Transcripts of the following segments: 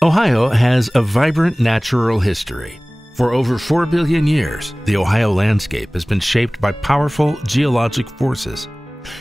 Ohio has a vibrant natural history. For over 4 billion years, the Ohio landscape has been shaped by powerful geologic forces.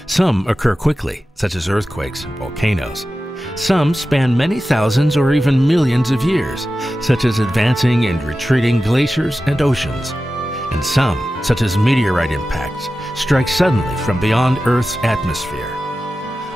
Some occur quickly, such as earthquakes and volcanoes. Some span many thousands or even millions of years, such as advancing and retreating glaciers and oceans. And some, such as meteorite impacts, strike suddenly from beyond Earth's atmosphere.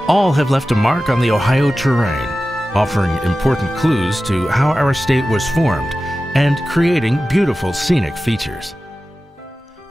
All have left a mark on the Ohio terrain, offering important clues to how our state was formed and creating beautiful scenic features.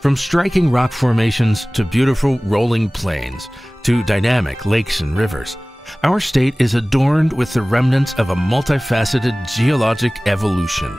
From striking rock formations to beautiful rolling plains to dynamic lakes and rivers, our state is adorned with the remnants of a multifaceted geologic evolution,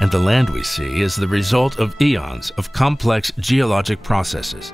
and the land we see is the result of eons of complex geologic processes.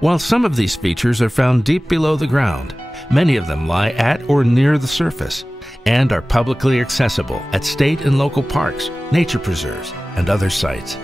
While some of these features are found deep below the ground, many of them lie at or near the surface and are publicly accessible at state and local parks, nature preserves, and other sites.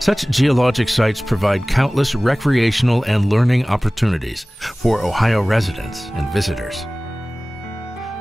Such geologic sites provide countless recreational and learning opportunities for Ohio residents and visitors.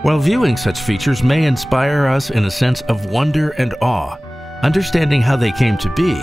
While viewing such features may inspire us in a sense of wonder and awe, understanding how they came to be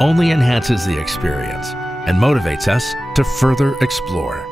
only enhances the experience and motivates us to further explore.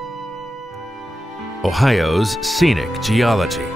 Ohio's Scenic Geology.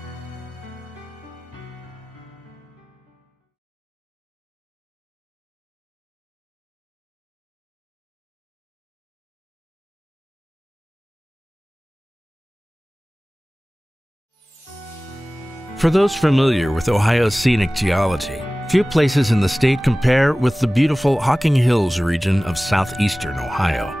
For those familiar with Ohio's scenic geology, few places in the state compare with the beautiful Hocking Hills region of southeastern Ohio.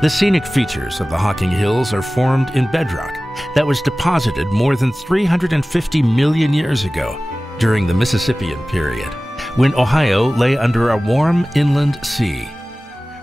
The scenic features of the Hocking Hills are formed in bedrock that was deposited more than 350 million years ago during the Mississippian period, when Ohio lay under a warm inland sea.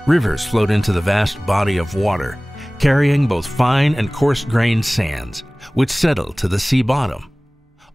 Rivers flowed into the vast body of water, carrying both fine and coarse grained sands, which settled to the sea bottom.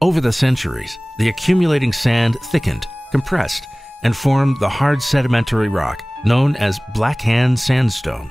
Over the centuries, the accumulating sand thickened, compressed, and formed the hard sedimentary rock known as Blackhand Sandstone.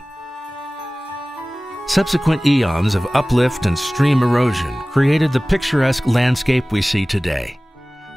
Subsequent eons of uplift and stream erosion created the picturesque landscape we see today.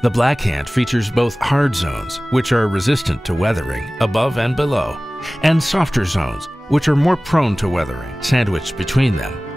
The Blackhand features both hard zones, which are resistant to weathering above and below, and softer zones, which are more prone to weathering, sandwiched between them.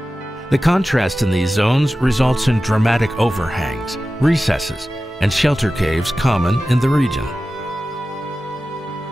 The contrast in these zones results in dramatic overhangs, recesses, and shelter caves common in the region.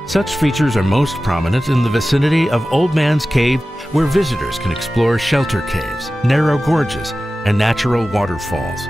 Such features are most prominent in the vicinity of Old Man's Cave, where visitors can explore shelter caves, narrow gorges, and natural waterfalls.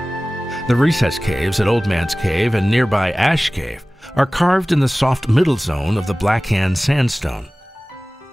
The recess caves at Old Man's Cave and nearby Ash Cave are carved in the soft middle zone of the Black Hand Sandstone.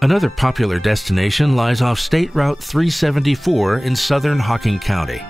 Another popular destination lies off State Route 374 in southern Hocking County.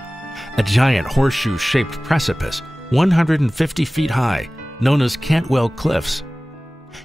A giant horseshoe shaped precipice, 150 feet high, known as Cantwell Cliffs.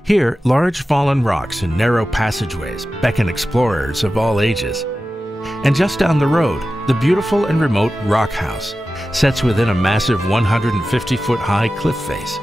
Here, large fallen rocks and narrow passageways beckon explorers of all ages. And just down the road, the beautiful and remote Rock House sets within a massive 150 foot high cliff face.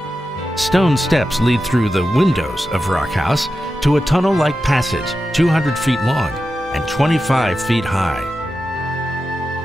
Stone steps lead through the windows of Rock House to a tunnel like passage 200 feet long and 25 feet high.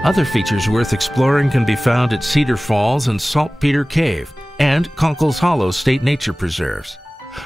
Other features worth exploring can be found at Cedar Falls and Saltpeter Cave and Conkle's Hollow State Nature Preserves.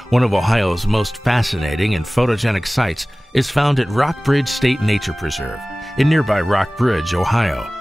One of Ohio's most fascinating and photogenic sites is found at Rockbridge State Nature Preserve in nearby Rockbridge, Ohio.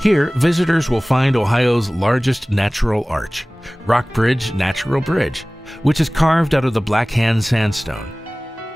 Here, visitors will find Ohio's largest natural arch, Rockbridge Natural Bridge, which is carved out of the Black Hand Sandstone.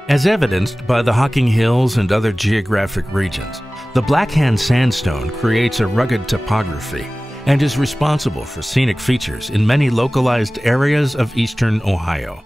As evidenced by the Hocking Hills and other geographic regions, the Black Hand Sandstone creates a rugged topography and is responsible for scenic features in many localized areas of eastern Ohio.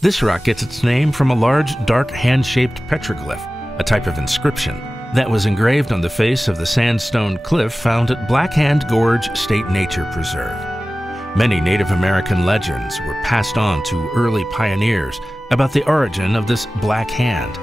This rock gets its name from a large, dark hand-shaped petroglyph, a type of inscription that was engraved on the face of the sandstone cliff found at Black Hand Gorge State Nature Preserve. Many Native American legends were passed on to early pioneers about the origin of this Black Hand,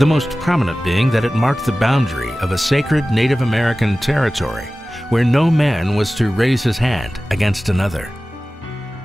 the most prominent being that it marked the boundary of a sacred Native American territory where no man was to raise his hand against another.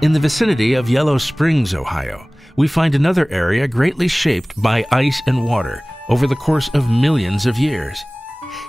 In the vicinity of Yellow Springs, Ohio, we find another area greatly shaped by ice and water over the course of millions of years.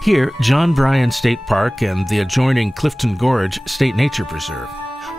Here, John Bryan State Park and the adjoining Clifton Gorge State Nature Preserve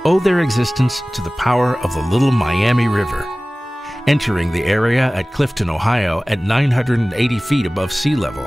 owe their existence to the power of the Little Miami River. Entering the area at Clifton, Ohio at 980 feet above sea level,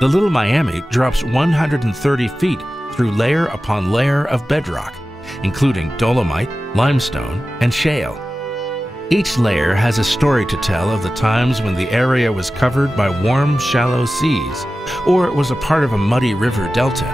the Little Miami drops 130 feet through layer upon layer of bedrock, including dolomite, limestone, and shale. Each layer has a story to tell of the times when the area was covered by warm, shallow seas, or it was a part of a muddy river delta,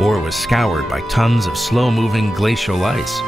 or was scoured by tons of slow moving glacial ice.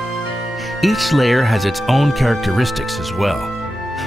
Each layer has its own characteristics as well.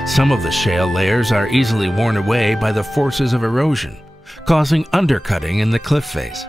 Some of the shale layers are easily worn away by the forces of erosion, causing undercutting in the cliff face.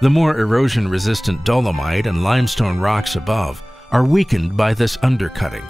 The more erosion resistant dolomite and limestone rocks above are weakened by this undercutting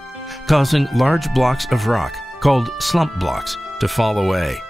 causing large blocks of rock, called slump blocks, to fall away.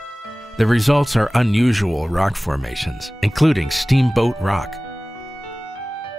The results are unusual rock formations, including Steamboat Rock.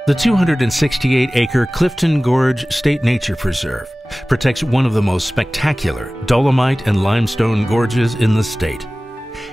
The 268 acre Clifton Gorge State Nature Preserve protects one of the most spectacular dolomite and limestone gorges in the state.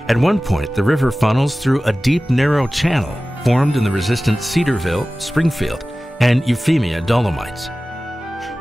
At one point, the river funnels through a deep, narrow channel formed in the resistant Cedarville, Springfield, and Euphemia dolomites.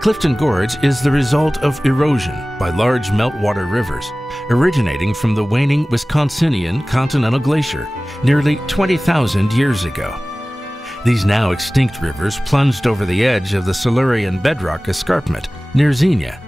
Clifton Gorge is the result of erosion by large meltwater rivers originating from the waning Wisconsinian Continental Glacier nearly 20,000 years ago. These now extinct rivers plunged over the edge of the Silurian bedrock escarpment near Xenia.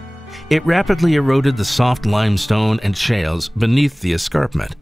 It rapidly eroded the soft limestone and shales beneath the escarpment,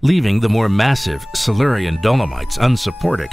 leaving the more massive Silurian dolomites unsupported.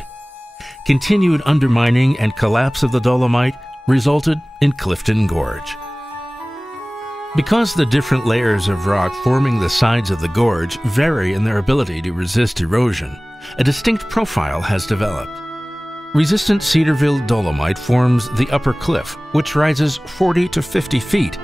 Continued undermining and collapse of the dolomite resulted in Clifton Gorge. Because the different layers of rock forming the sides of the gorge vary in their ability to resist erosion, a distinct profile has developed. Resistant Cedarville dolomite forms the upper cliff, which rises 40 to 50 feet.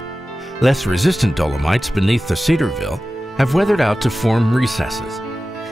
Less resistant dolomites beneath the Cedarville have weathered out to form recesses.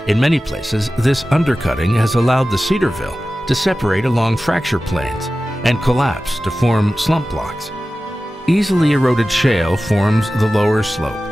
In many places, this undercutting has allowed the Cedarville to separate along fracture planes, and collapse to form slump blocks. Easily eroded shale forms the lower slope.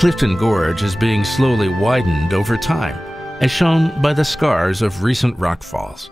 Clifton Gorge is being slowly widened over time, as shown by the scars of recent rockfalls.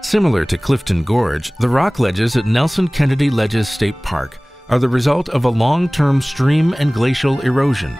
Similar to Clifton Gorge, the rock ledges at Nelson Kennedy Ledges State Park are the result of a long-term stream and glacial erosion.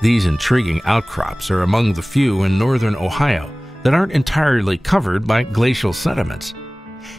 These intriguing outcrops are among the few in northern Ohio that aren't entirely covered by glacial sediments.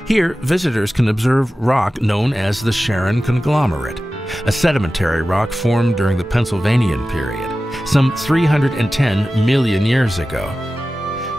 Here, visitors can observe rock known as the Sharon Conglomerate, a sedimentary rock formed during the Pennsylvanian period, some 310 million years ago.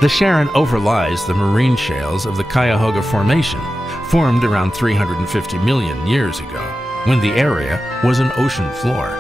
The Sharon overlies the marine shales of the Cuyahoga Formation, formed around 350 million years ago, when the area was an ocean floor.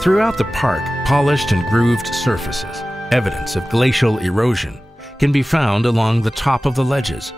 Throughout the park, polished and grooved surfaces, evidence of glacial erosion, can be found along the top of the ledges,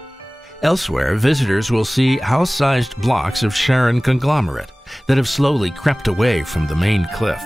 Elsewhere, visitors will see house-sized blocks of Sharon conglomerate that have slowly crept away from the main cliff,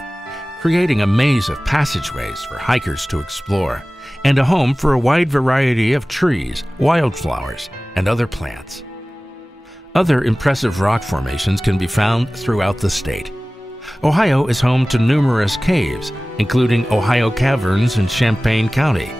creating a maze of passageways for hikers to explore and a home for a wide variety of trees, wildflowers, and other plants. Other impressive rock formations can be found throughout the state. Ohio is home to numerous caves, including Ohio Caverns in Champaign County,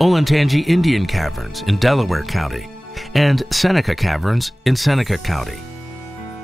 Olentangy Indian Caverns in Delaware County, and Seneca Caverns in Seneca County.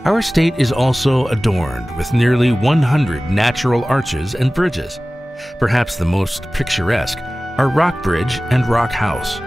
Our state is also adorned with nearly 100 natural arches and bridges. Perhaps the most picturesque are Rock Bridge and Rock House,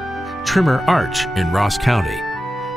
Trimmer Arch in Ross County,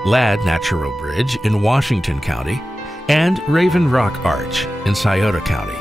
Ladd Natural Bridge in Washington County, and Raven Rock Arch in Scioto County.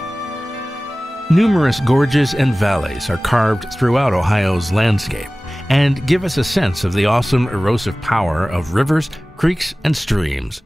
Numerous gorges and valleys are carved throughout Ohio's landscape, and give us a sense of the awesome erosive power of rivers, creeks, and streams.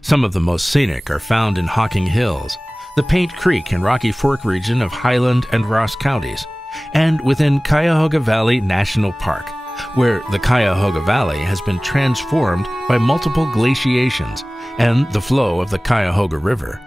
Some of the most scenic are found in Hocking Hills, the Paint Creek and Rocky Fork region of Highland and Ross counties, and within Cuyahoga Valley National Park, where the Cuyahoga Valley has been transformed by multiple glaciations and the flow of the Cuyahoga River.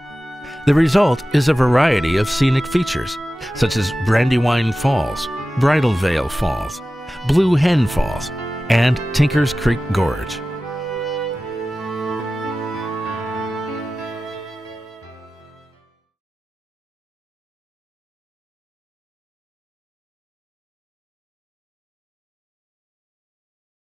The result is a variety of scenic features, such as Brandywine Falls, Bridal Veil Falls, Blue Hen Falls, and Tinker's Creek Gorge.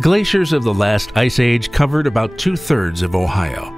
Glaciers of the last ice age covered about two-thirds of Ohio.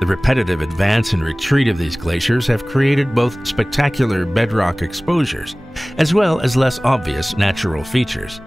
The repetitive advance and retreat of these glaciers have created both spectacular bedrock exposures as well as less obvious natural features.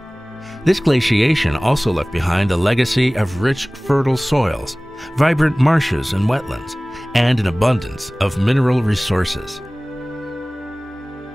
This glaciation also left behind a legacy of rich, fertile soils, vibrant marshes and wetlands, and an abundance of mineral resources.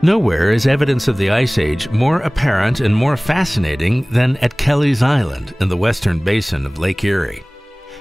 Nowhere is evidence of the Ice Age more apparent and more fascinating than at Kelleys Island in the western basin of Lake Erie.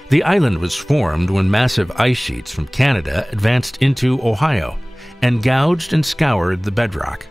The island was formed when massive ice sheets from Canada advanced into Ohio and gouged and scoured the bedrock.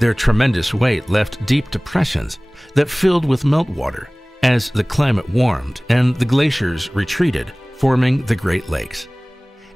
Their tremendous weight left deep depressions that filled with meltwater as the climate warmed and the glaciers retreated, forming the Great Lakes.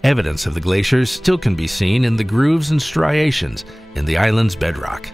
Evidence of the glaciers still can be seen in the grooves and striations in the island's bedrock.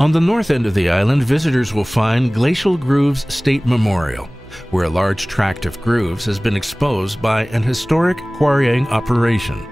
On the north end of the island, visitors will find Glacial Grooves State Memorial, where a large tract of grooves has been exposed by an historic quarrying operation.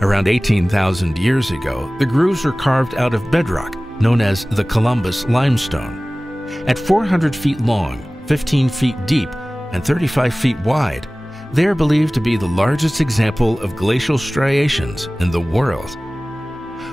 Around 18,000 years ago, the grooves were carved out of bedrock known as the Columbus limestone. At 400 feet long, 15 feet deep, and 35 feet wide, they are believed to be the largest example of glacial striations in the world.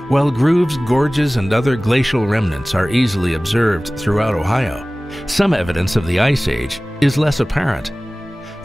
While grooves, gorges, and other glacial remnants are easily observed throughout Ohio, some evidence of the Ice Age is less apparent.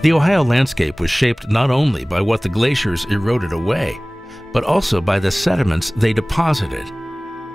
The Ohio landscape was shaped not only by what the glaciers eroded away, but also by the sediments they deposited.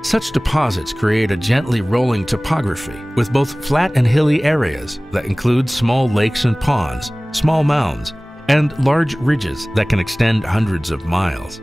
Such deposits create a gently rolling topography with both flat and hilly areas that include small lakes and ponds, small mounds, and large ridges that can extend hundreds of miles.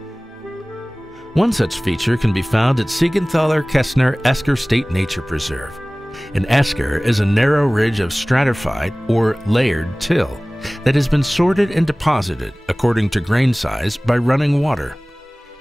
One such feature can be found at Siegenthaler Kestner Esker State Nature Preserve. An esker is a narrow ridge of stratified or layered till that has been sorted and deposited according to grain size by running water.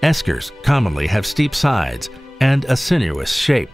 Eskers commonly have steep sides and a sinuous shape.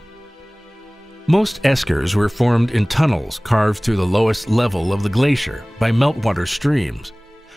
Most eskers were formed in tunnels carved through the lowest level of the glacier by meltwater streams.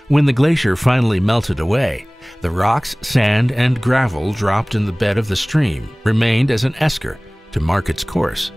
When the glacier finally melted away, the rocks, sand, and gravel dropped in the bed of the stream remained as an esker to mark its course.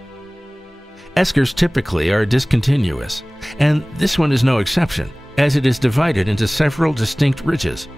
Eskers typically are discontinuous, and this one is no exception, as it is divided into several distinct ridges.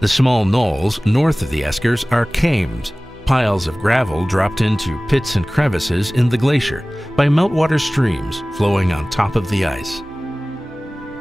The small knolls north of the eskers are kames, piles of gravel dropped into pits and crevices in the glacier by meltwater streams flowing on top of the ice.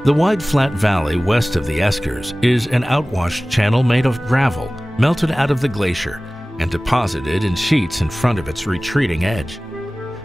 The wide flat valley west of the Eskers is an outwash channel made of gravel melted out of the glacier and deposited in sheets in front of its retreating edge.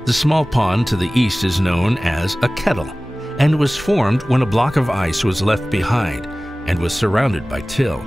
The small pond to the east is known as a kettle and was formed when a block of ice was left behind and was surrounded by till.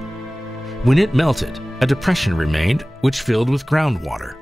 When it melted, a depression remained which filled with groundwater.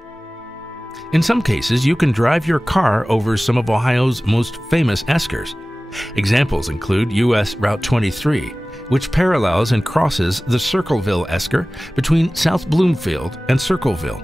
In some cases, you can drive your car over some of Ohio's most famous eskers, Examples include U.S. Route 23, which parallels and crosses the Circleville Esker between South Bloomfield and Circleville,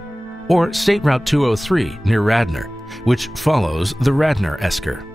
or State Route 203 near Radnor, which follows the Radnor Esker.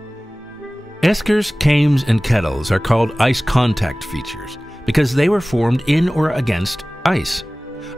Eskers, kames, and kettles are called ice contact features because they were formed in or against ice.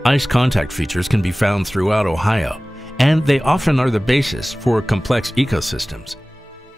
Ice contact features can be found throughout Ohio, and they often are the basis for complex ecosystems.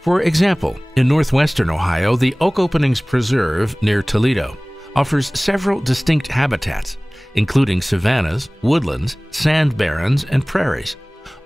For example, in northwestern Ohio, the Oak Openings Preserve near Toledo offers several distinct habitats, including savannas, woodlands, sand barrens, and prairies,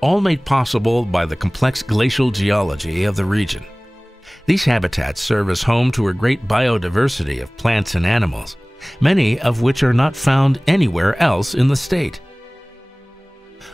all made possible by the complex glacial geology of the region. These habitats serve as home to a great biodiversity of plants and animals, many of which are not found anywhere else in the state.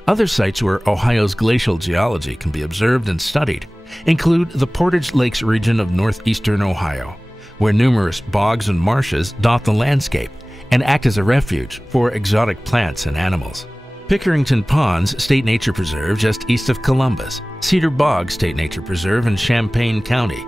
Other sites where Ohio's glacial geology can be observed and studied include the Portage Lakes region of northeastern Ohio, where numerous bogs and marshes dot the landscape and act as a refuge for exotic plants and animals. Pickerington Ponds State Nature Preserve just east of Columbus, Cedar Bog State Nature Preserve in Champaign County,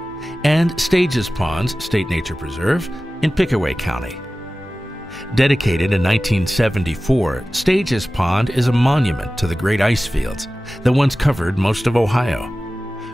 and Stages Ponds State Nature Preserve in Pickaway County. Dedicated in 1974, Stages Pond is a monument to the great ice fields that once covered most of Ohio.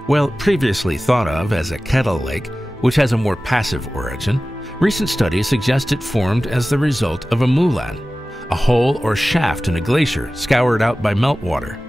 While previously thought of as a kettle lake, which has a more passive origin, recent studies suggest it formed as the result of a moulin, a hole or shaft in a glacier scoured out by meltwater.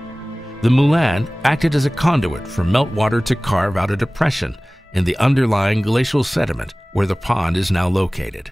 The moulin acted as a conduit for meltwater to carve out a depression in the underlying glacial sediment where the pond is now located.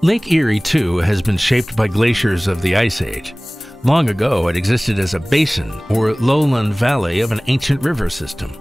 Lake Erie, too, has been shaped by glaciers of the Ice Age. Long ago, it existed as a basin or lowland valley of an ancient river system.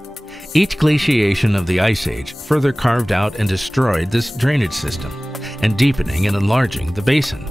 Each glaciation of the Ice Age further carved out and destroyed this drainage system, and deepening and enlarging the basin.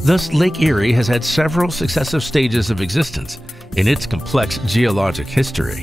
Thus, Lake Erie has had several successive stages of existence in its complex geologic history.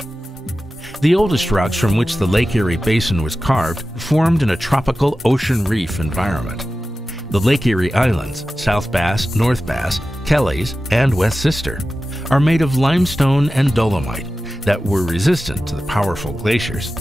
The oldest rocks from which the Lake Erie Basin was carved formed in a tropical ocean reef environment. The Lake Erie Islands, South Bass, North Bass, Kelleys, and West Sister, are made of limestone and dolomite that were resistant to the powerful glaciers.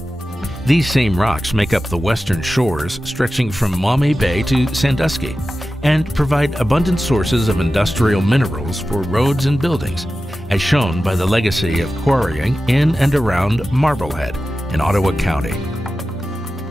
These same rocks make up the western shores stretching from Maumee Bay to Sandusky and provide abundant sources of industrial minerals for roads and buildings, as shown by the legacy of quarrying in and around Marblehead in Ottawa County.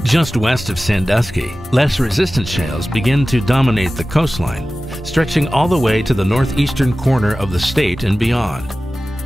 Just west of Sandusky, less resistant shales begin to dominate the coastline, stretching all the way to the northeastern corner of the state and beyond.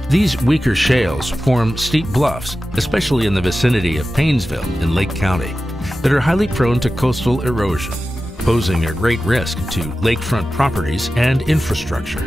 These weaker shales form steep bluffs, especially in the vicinity of Painesville in Lake County, that are highly prone to coastal erosion, posing a great risk to lakefront properties and infrastructure.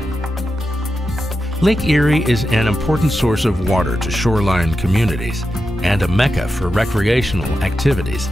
Lake Erie is an important source of water to shoreline communities and a mecca for recreational activities.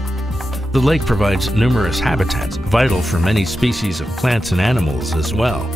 The lake provides numerous habitats vital for many species of plants and animals as well,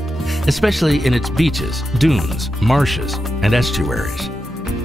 especially in its beaches, dunes, marshes, and estuaries.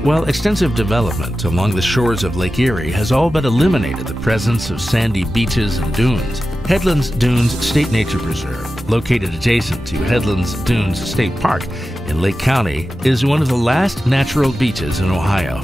While extensive development along the shores of Lake Erie has all but eliminated the presence of sandy beaches and dunes, Headlands Dunes State Nature Preserve, located adjacent to Headlands Dunes State Park in Lake County, is one of the last natural beaches in Ohio.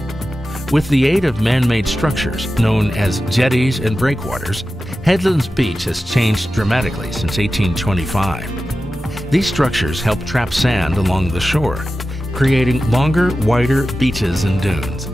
With the aid of man made structures known as jetties and breakwaters, Headlands Beach has changed dramatically since 1825. These structures help trap sand along the shore, creating longer, wider beaches and dunes.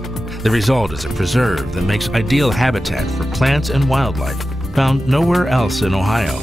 The result is a preserve that makes ideal habitat for plants and wildlife found nowhere else in Ohio,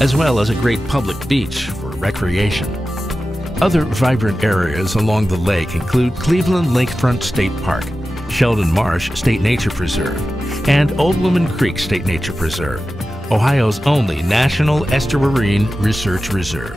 as well as a great public beach for recreation. Other vibrant areas along the lake include Cleveland Lakefront State Park, Sheldon Marsh State Nature Preserve, and Old Woman Creek State Nature Preserve, Ohio's only national estuarine research reserve.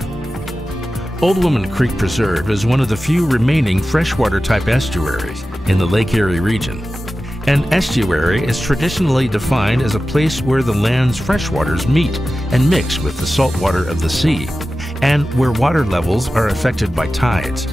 Old Woman Creek Preserve is one of the few remaining freshwater type estuaries in the Lake Erie region. An estuary is traditionally defined as a place where the land's freshwaters meet and mix with the saltwater of the sea, and where water levels are affected by tides.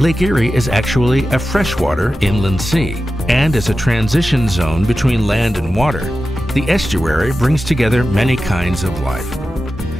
Lake Erie is actually a freshwater inland sea, and as a transition zone between land and water, the estuary brings together many kinds of life.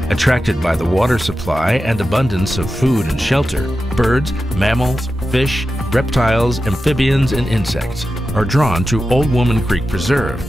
Attracted by the water supply and abundance of food and shelter, birds, mammals, fish, reptiles, amphibians, and insects are drawn to Old Woman Creek Preserve,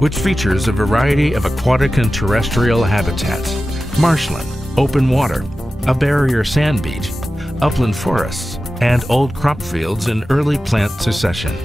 which features a variety of aquatic and terrestrial habitats marshland, open water, a barrier sand beach, upland forests, and old crop fields in early plant succession.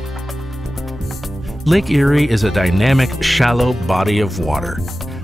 Lake Erie is a dynamic, shallow body of water,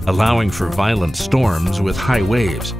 allowing for violent storms with high waves.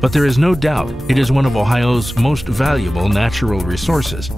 But there is no doubt it is one of Ohio's most valuable natural resources,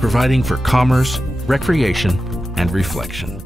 providing for commerce, recreation, and reflection.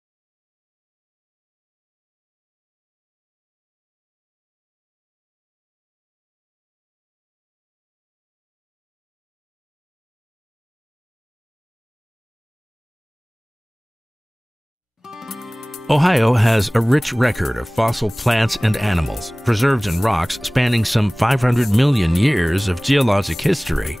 Ohio has a rich record of fossil plants and animals preserved in rocks spanning some 500 million years of geologic history.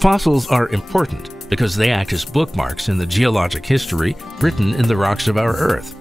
Fossils are important because they act as bookmarks in the geologic history written in the rocks of our Earth.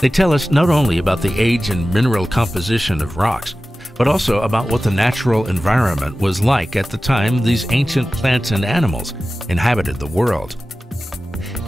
They tell us not only about the age and mineral composition of rocks, but also about what the natural environment was like at the time these ancient plants and animals inhabited the world.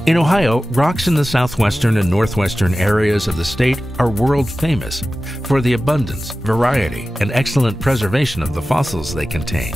In Ohio, rocks in the southwestern and northwestern areas of the state are world famous for the abundance, variety, and excellent preservation of the fossils they contain.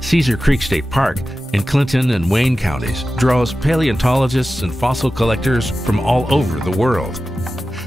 Caesar Creek State Park in Clinton and Wayne counties draws paleontologists and fossil collectors from all over the world.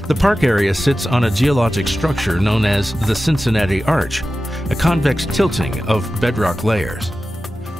The park area sits on a geologic structure known as the Cincinnati Arch, a convex tilting of bedrock layers.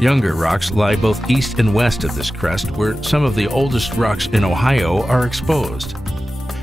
Younger rocks lie both east and west of this crest, where some of the oldest rocks in Ohio are exposed.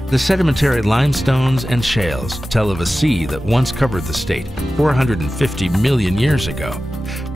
The sedimentary limestones and shales tell of a sea that once covered the state 450 million years ago,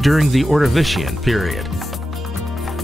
during the Ordovician period.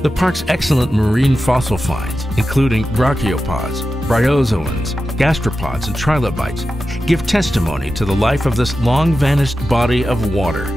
The park's excellent marine fossil finds, including brachiopods, bryozoans, gastropods, and trilobites, give testimony to the life of this long vanished body of water.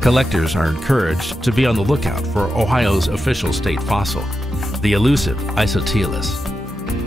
Collectors are encouraged to be on the lookout for Ohio's official state fossil, the elusive Isotelus.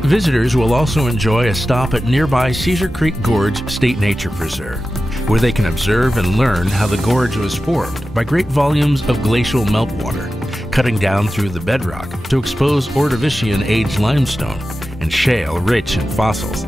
Visitors will also enjoy a stop at nearby Caesar Creek Gorge State Nature Preserve, where they can observe and learn how the gorge was formed by great volumes of glacial meltwater, cutting down through the bedrock to expose Ordovician age limestone and shale rich in fossils.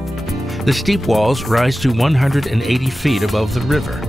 The steep walls rise to 180 feet above the river.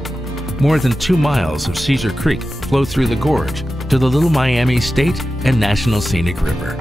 More than two miles of Caesar Creek flow through the gorge to the Little Miami State and National Scenic River.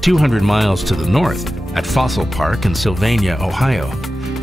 200 miles to the north, at Fossil Park in Sylvania, Ohio,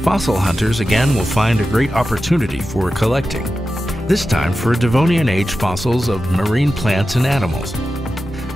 fossil hunters again will find a great opportunity for collecting, this time for Devonian age fossils of marine plants and animals.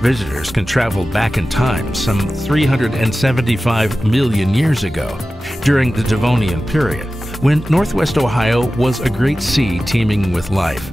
Visitors can travel back in time some 375 million years ago, during the Devonian period, when northwest Ohio was a great sea teeming with life.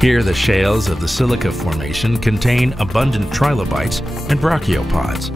Here, the shales of the Silica Formation contain abundant trilobites and brachiopods.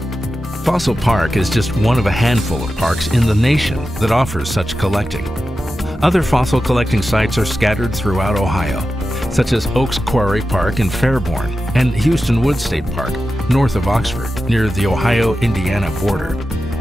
Fossil Park is just one of a handful of parks in the nation that offers such collecting. Other fossil collecting sites are scattered throughout Ohio, such as Oaks Quarry Park in Fairborn and Hueston Woods State Park, north of Oxford, near the Ohio-Indiana border.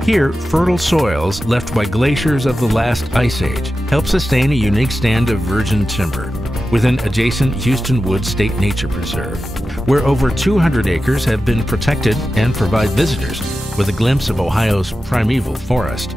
Here, fertile soils left by glaciers of the last ice age help sustain a unique stand of virgin timber within adjacent Hueston Woods State Nature Preserve, where over 200 acres have been protected and provide visitors with a glimpse of Ohio's primeval forest.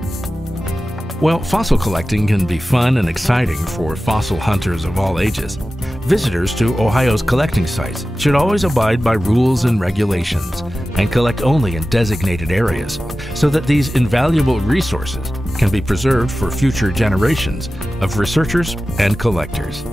While fossil collecting can be fun and exciting for fossil hunters of all ages, visitors to Ohio's collecting sites should always abide by rules and regulations and collect only in designated areas so that these invaluable resources can be preserved for future generations of researchers and collectors.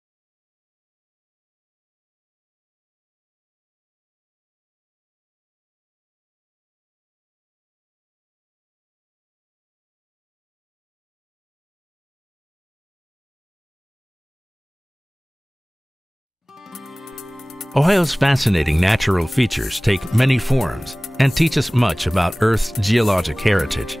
Ohio's fascinating natural features take many forms and teach us much about Earth's geologic heritage.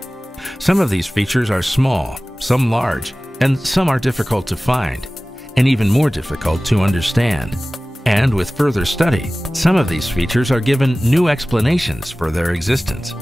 Some of these features are small, some large, and some are difficult to find, and even more difficult to understand. And with further study, some of these features are given new explanations for their existence.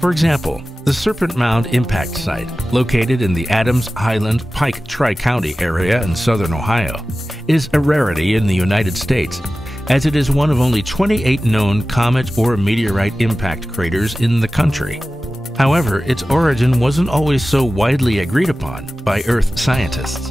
For example, the Serpent Mound Impact Site, located in the Adams Highland Pike Tri County area in southern Ohio, is a rarity in the United States, as it is one of only 28 known comet or meteorite impact craters in the country. However, its origin wasn't always so widely agreed upon by Earth scientists.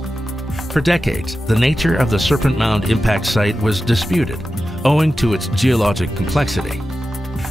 For decades, the nature of the Serpent Mound impact site was disputed, owing to its geologic complexity.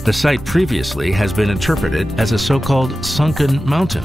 The site previously has been interpreted as a so-called sunken mountain,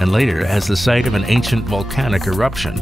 and later as the site of an ancient volcanic eruption.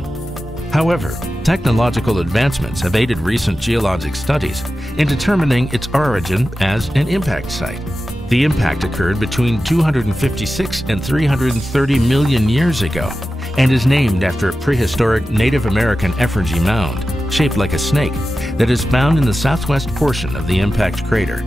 However, technological advancements have aided recent geologic studies in determining its origin as an impact site. The impact occurred between 256 and 330 million years ago and is named after a prehistoric Native American effigy mound, shaped like a snake, that is found in the southwest portion of the impact crater.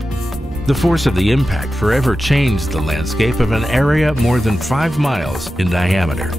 The force of the impact forever changed the landscape of an area more than five miles in diameter.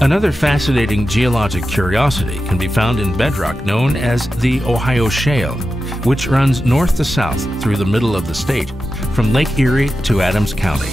Another fascinating geologic curiosity can be found in bedrock known as the Ohio Shale, which runs north to south through the middle of the state, from Lake Erie to Adams County.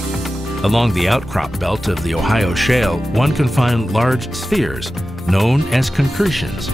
Along the outcrop belt of the Ohio Shale, one can find large spheres known as concretions.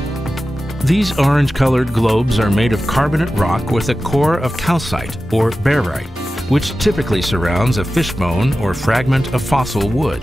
These orange-colored globes are made of carbonate rock with a core of calcite or barite, which typically surrounds a fishbone or fragment of fossil wood.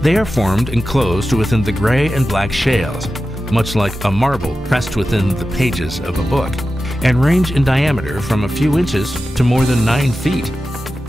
They are formed enclosed within the gray and black shales, much like a marble pressed within the pages of a book, and range in diameter from a few inches to more than 9 feet.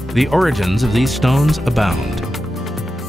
The origins of these stones abound.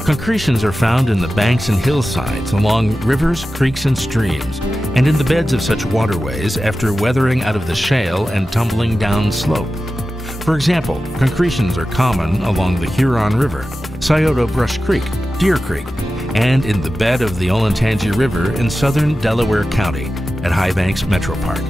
Concretions are found in the banks and hillsides along rivers, creeks, and streams, and in the beds of such waterways after weathering out of the shale and tumbling down slope. For example, concretions are common along the Huron River, Scioto Brush Creek, Deer Creek, and in the bed of the Olentangy River in southern Delaware County at High Banks Metro Park.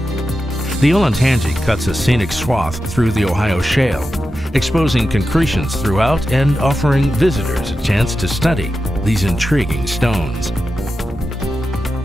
The Olentangy cuts a scenic swath through the Ohio Shale, exposing concretions throughout and offering visitors a chance to study these intriguing stones.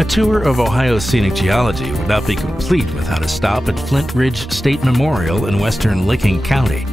A tour of Ohio's scenic geology would not be complete without a stop at Flint Ridge State Memorial in western Licking County.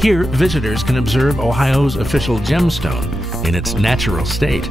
Here, visitors can observe Ohio's official gemstone in its natural state.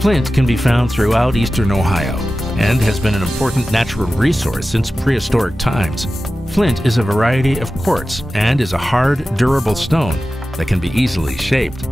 Flint can be found throughout eastern Ohio and has been an important natural resource since prehistoric times. Flint is a variety of quartz and is a hard, durable stone that can be easily shaped.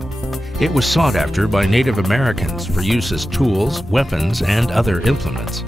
It was sought after by Native Americans for use as tools, weapons, and other implements.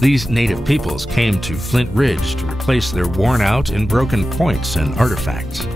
These native peoples came to Flint Ridge to replace their worn out and broken points and artifacts.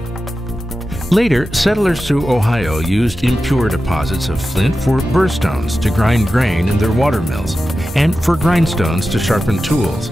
Later, settlers through Ohio used impure deposits of flint for burrstones to grind grain in their water mills and for grindstones to sharpen tools.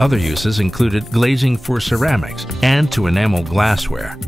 Other uses included glazing for ceramics and to enamel glassware.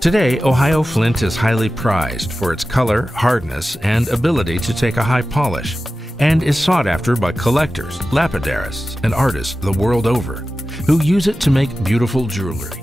Today, Ohio flint is highly prized for its color, hardness, and ability to take a high polish, and is sought after by collectors, lapidarists, and artists the world over, who use it to make beautiful jewelry.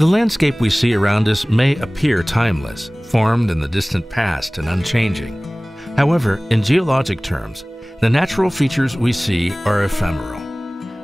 The landscape we see around us may appear timeless, formed in the distant past and unchanging. However, in geologic terms, the natural features we see are ephemeral.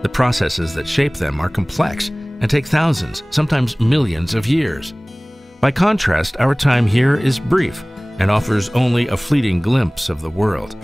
The processes that shape them are complex and take thousands, sometimes millions of years. By contrast, our time here is brief and offers only a fleeting glimpse of the world.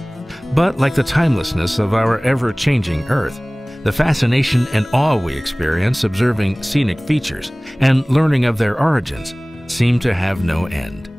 But like the timelessness of our ever changing Earth, the fascination and awe we experience observing scenic features and learning of their origins seem to have no end.